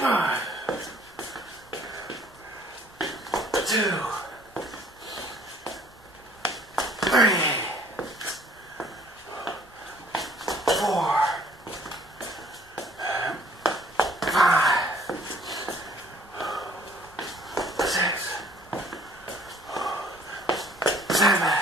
One, two, three, four, five, six, seven,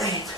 eight,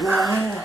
nine,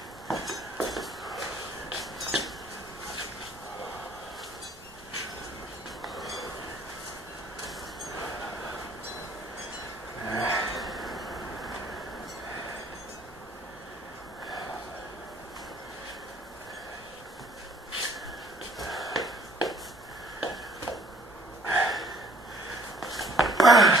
Right.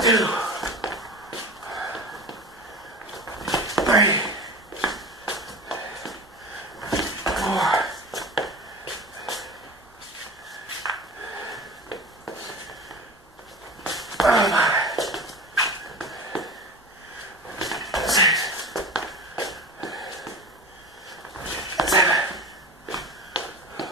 Two. Three.